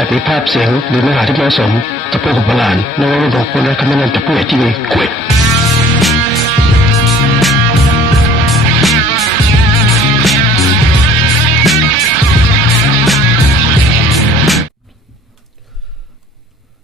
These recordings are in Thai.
อาจมีภาพเสียงหรือเนื้อหาที่เหมาะสมต่อผู้กับหลานในวันบอกควรและคำแนะนำจากผู้ใหญ่ที่มีขวด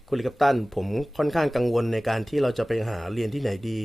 คุณลิกัปตันผมค่อนข้างกังวลในการที่เราจะไปหาเรียนที่ไหนดี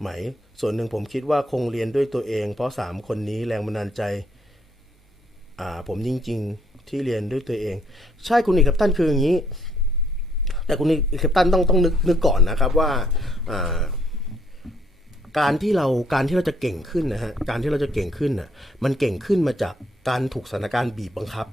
ไหม ส่วนหนึ่งผมคิดว่าคงเรียนด้วยตัวเอง เพราะสามคนนี้แรงบันดาลใจ ผมจริง ๆ ที่เรียนด้วยตัวเอง ใช่คุณลิกัปตันคืออย่างนี้ แต่คุณลิกัปตันต้องต้องนึกนึกก่อนนะครับว่าการที่เราการที่เราจะเก่งขึ้นนะฮะการที่เราจะเก่งขึ้นน่ะมันเก่งขึ้นมาจากการถูกสถานการณ์บีบบังคับ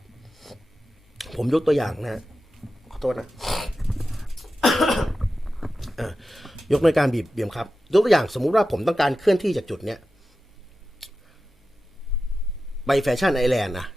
ผมยกตัวอย่างนะขอโทษนะะยกในการบีบเบียมครับ ยกตัวอย่างสมมุติว่าผมต้องการเคลื่อนที่จากจุดเนี้ยไปแฟชั่นไอแลนด์นะ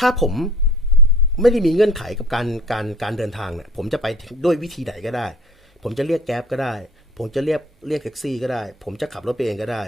ถ้าผมไม่ได้มีเงื่อนไขกับการการการเดินทางเนี่ยผมจะไปด้วยวิธีไหนก็ได้ ผมจะเรียกแก๊บก็ได้ ผมจะเรียกเรียกแท็กซี่ก็ได้ ผมจะขับรถไปเองก็ได้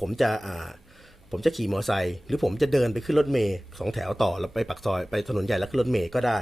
ผมจะอ่าผมจะขี่มอเตอร์ไซค์หรือผมจะเดินไปขึ้นรถเมย์สองแถวต่อแล้วไปปักซอยไปถนนใหญ่แล้วขึ้นรถเมย์ก็ได้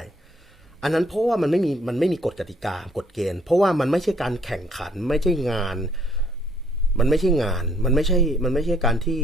อันนั้นเพราะว่ามันไม่มีมันไม่มีกฎกติกากฎเกณฑ์ เพราะว่ามันไม่ใช่การแข่งขันไม่ใช่งาน มันไม่ใช่งาน มันไม่ใช่มันไม่ใช่การที่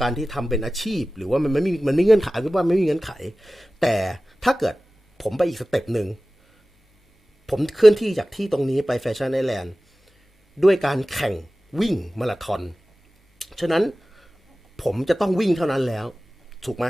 การที่ทำเป็นอาชีพ หรือว่ามันไม่มีมันไม่เงื่อนไขคือว่าไม่มีเงื่อนไข แต่ถ้าเกิดผมไปอีกสเต็ปหนึ่งผมเคลื่อนที่จากที่ตรงนี้ไปแฟชั่นไอแลนด์ด้วยการแข่งวิ่งมาราธอน ฉะนั้นผมจะต้องวิ่งเท่านั้นแล้ว ถูกไหม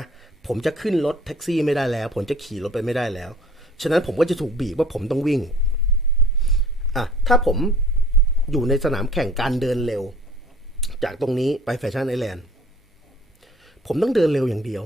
ผมจะขึ้นรถแท็กซี่ไม่ได้แล้ว ผมจะขี่รถไปไม่ได้แล้ว ฉะนั้นผมก็จะถูกบีบว่าผมต้องวิ่ง อะ ถ้าผมอยู่ในสนามแข่งการเดินเร็ว จากตรงนี้ไปแฟชั่นไอแลนด์ ผมต้องเดินเร็วอย่างเดียว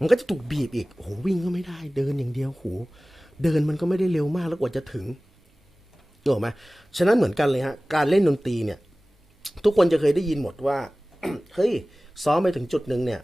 มันก็จะถูกบีบอีกโอ้โหวิ่งก็ไม่ได้ เดินอย่างเดียวโหเดินมันก็ไม่ได้เร็วมากแล้วกว่าจะถึงนึกออกไหมฉะนั้นเหมือนกันเลยฮะการเล่นดนตรีเนี่ย ทุกคนจะเคยได้ยินหมดว่าเฮ้ยซ้อมไปถึงจุดหนึ่งเนี่ย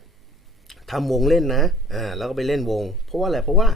ทำวงเล่นนะอ่าแล้วก็ไปเล่นวง เพราะว่าอะไรเพราะว่า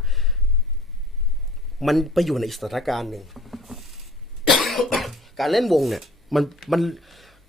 มันไปอยู่ในอีกสถานการณ์หนึ่งการเล่นวงเนี่ย มันมัน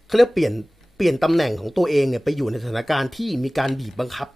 เขาเรียกเปลี่ยน เปลี่ยนตำแหน่งของตัวเองเนี่ยไปอยู่ในสถานการณ์ที่มีการบีบบังคับ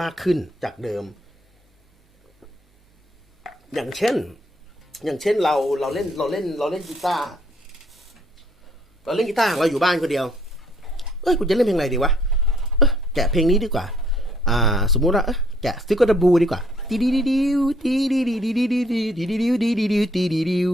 มากขึ้นจากเดิม อย่างเช่น อย่างเช่นเราเราเล่นเราเล่นเราเล่นกีตาร์เราเล่นกีตาร์เราอยู่บ้านคนเดียว เอ้ยกูจะเล่นเพลงอะไรดีวะแกะเพลงนี้ดีกว่า อ่า สมมุติว่าแกะสติกเกอร์บูดีกว่าตีดีดีดิวตีดีดีดีดีดีดีดีดีดิวดีดีดิวตีดีดิว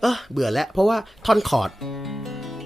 เออเบื่อแล้วเพราะว่าท่อนคอร์ด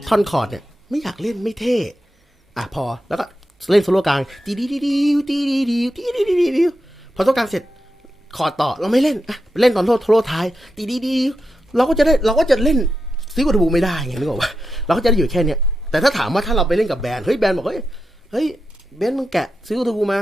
ท่อนคอร์ดเนี่ย ไม่อยากเล่นไม่เท่อะพอแล้วก็เล่นโซโล่กลางตีดีดีดิวตีดีดิวตีดีดีดิวพอโซโล่กลางเสร็จคอร์ดต่อเราไม่เล่นอะเล่นตอนโทษโทษท้าย ตีดีดีเราก็จะได้เราก็จะเล่นซิกกบูไม่ได้ไงนึกออกปะเราก็จะได้อยู่แค่เนี้ยแต่ถ้าถามว่าถ้าเราไปเล่นกับแบรนด์เฮ้ยแบรนด์บอกเฮ้ยเฮ้ยแบรนด์มึงแกะซิกกบูมา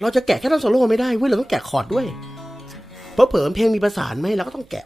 เราจะแกะแค่ท่อนโซโล่ไม่ได้เว้ยเราต้องแกะคอร์ดด้วยเพราะเผิมเพลงมีประสานไหมเราก็ต้องแกะ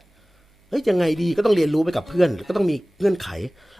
เฮ้ยยังไงดีก็ต้องเรียนรู้ไปกับเพื่อน ก็ต้องมีเงื่อนไข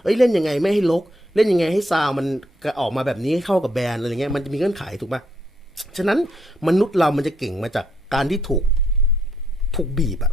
เฮ้ยเล่นยังไงไม่ให้ลก เล่นยังไงให้ซาวมันออกมาแบบนี้ให้เข้ากับแบรนด์อะไรเงี้ยมันจะมีเงื่อนไขถูกปะฉะนั้นมนุษย์เรามันจะเก่งมาจากการที่ถูกถูกบีบอะ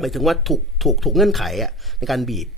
หมายถึงว่าถูกถูกถูกเงื่อนไขอะในการบีบ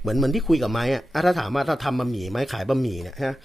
เหมือนเหมือนที่คุยกับไม้อะอะถ้าถามว่าถ้าทำบะหมี่ไม้ขายบะหมี่เนี่ยฮะ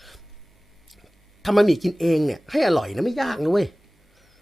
ทำบะหมี่กินเองเนี่ยให้อร่อยนะไม่ยากนะเว้ย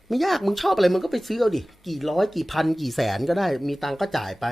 ไม่ยากมึงชอบอะไรมึงก็ไปซื้อเอาดิ กี่ร้อยกี่พันกี่แสนก็ได้ มีตังก็จ่ายไป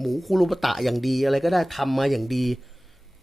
หมูคูรุปตะอย่างดีอะไรก็ได้ทำมาอย่างดี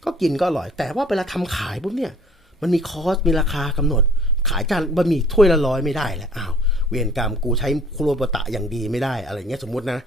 ก็กินก็อร่อย แต่ว่าเวลาทำขายปุ๊บเนี่ย มันมีคอสมีราคากำหนด ขายจานบะหมี่ถ้วยละร้อยไม่ได้แล้วอ้าวเวรกรรมกูใช้คุโรบตะอย่างดีไม่ได้อะไรเงี้ยสมมตินะ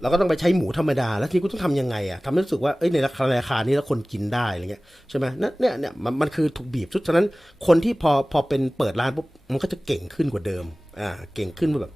เราก็ต้องไปใช้หมูธรรมดา แล้วทีนี้กูต้องทำยังไงอะทำให้รู้สึกว่าเอ้ยในราคาราคานี้แล้วคนกินได้อะไรเงี้ยใช่ไหมนั่นเนี่ยเนี่ยมันมันคือถูกบีบสุดฉะนั้นคนที่พอพอเป็นเปิดร้านปุ๊บมันก็จะเก่งขึ้นกว่าเดิม อ่าเก่งขึ้นแบบ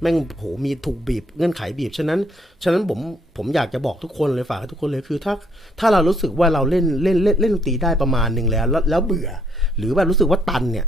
แม่งโหมีถูกบีบเงื่อนไขบีบ ฉะนั้น ฉะนั้นผมผมอยากจะบอกทุกคนเลยฝากให้ทุกคนเลยคือถ้าถ้าเรารู้สึกว่าเราเล่นเล่นเล่นเล่นดนตรีได้ประมาณหนึ่งแล้ว แล้วแล้วเบื่อ หรือว่ารู้สึกว่าตันเนี่ย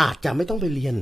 อาจจะไม่ต้องไปเรียน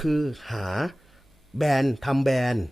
คือหาแบรนด์ทำแบรนด์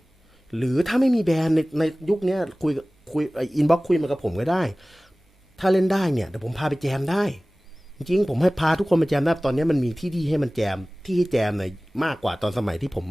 หรือถ้าไม่มีแบรนด์ในในยุคนี้คุยคุยอินบ็อกคุยมากับผมก็ได้ ถ้าเล่นได้เนี่ยเดี๋ยวผมพาไปแจมได้ จริงผมให้พาทุกคนไปแจมได้ตอนนี้มันมีที่ที่ให้มันแจมที่ให้แจมหน่อยมากกว่าตอนสมัยที่ผม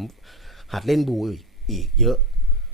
หัดเล่นบูอีกอีกเยอะ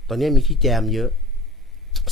ตอนนี้มีที่แจมเยอะ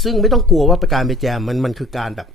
ซึ่งไม่ต้องกลัวว่าไปการไปแจมมันมันคือการแบบ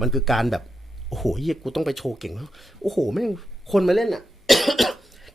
มันคือการแบบโอ้โหเฮียกูต้องไปโชว์เก่งแล้วโอ้โหแม่งคนมาเล่นอะ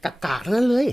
กากๆทั้งนั้นเลย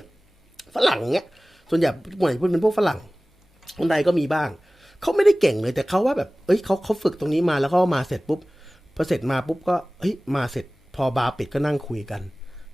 ฝรั่งเงี้ย ส่วนใหญ่ส่วนใหญ่เป็นพวกฝรั่ง คนใดก็มีบ้าง เขาไม่ได้เก่งเลยแต่เขาว่าแบบ เอ้ยเขาเขาฝึกตรงนี้มาแล้วเขามาเสร็จปุ๊บพอเสร็จมาปุ๊บก็เฮ้ยมาเสร็จ พอบาร์ปิดก็นั่งคุยกัน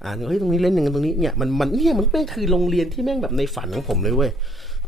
อ่านเฮ้ยตรงนี้เล่นหนึ่งตรงนี้เนี่ยมันมันเนี่ยมันแม่งคือโรงเรียนที่แม่งแบบในฝันของผมเลยเว้ย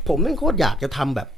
ผมแม่งโคตรอยากจะทำแบบ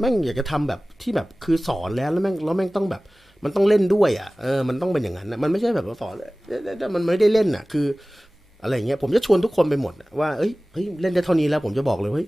แม่งอยากจะทำแบบที่แบบคือสอนแล้วแล้วแม่งแล้วแม่งต้องแบบ มันต้องเล่นด้วยอะเออมันต้องเป็นอย่างนั้นนะมันไม่ใช่แบบว่าสอนเลยแต่มันไม่ได้เล่นอะ คือ อะไรเงี้ยผมจะชวนทุกคนไปหมดว่าเอ้ยเฮ้ยเล่นได้เท่านี้แล้วผมจะบอกเลยเฮ้ย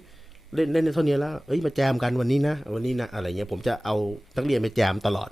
เล่นเล่นได้เท่านี้แล้วเอ้ยมาแจมกันวันนี้นะวันนี้นะอะไรเงี้ยผมจะเอานักเรียนไปแจมตลอด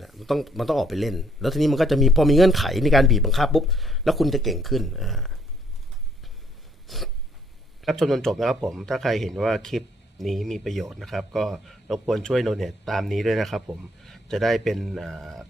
นะมันต้องมันต้องออกไปเล่น แล้วทีนี้มันก็จะมีพอมีเงื่อนไขในการบีบบังคับปุ๊บแล้วคุณจะเก่งขึ้นอ่าครับชมจนจบนะครับผม ถ้าใครเห็นว่าคลิปนี้มีประโยชน์นะครับ ก็รบกวนช่วยโดเนทตามนี้ด้วยนะครับผมจะได้เป็น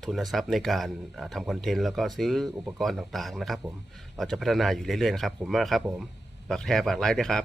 ทุนทรัพย์ในการทำคอนเทนต์แล้วก็ซื้ออุปกรณ์ต่างๆนะครับผมเราจะพัฒนาอยู่เรื่อยๆนะครับผมมากครับผมฝากแชร์ฝากไลค์ด้วยครับ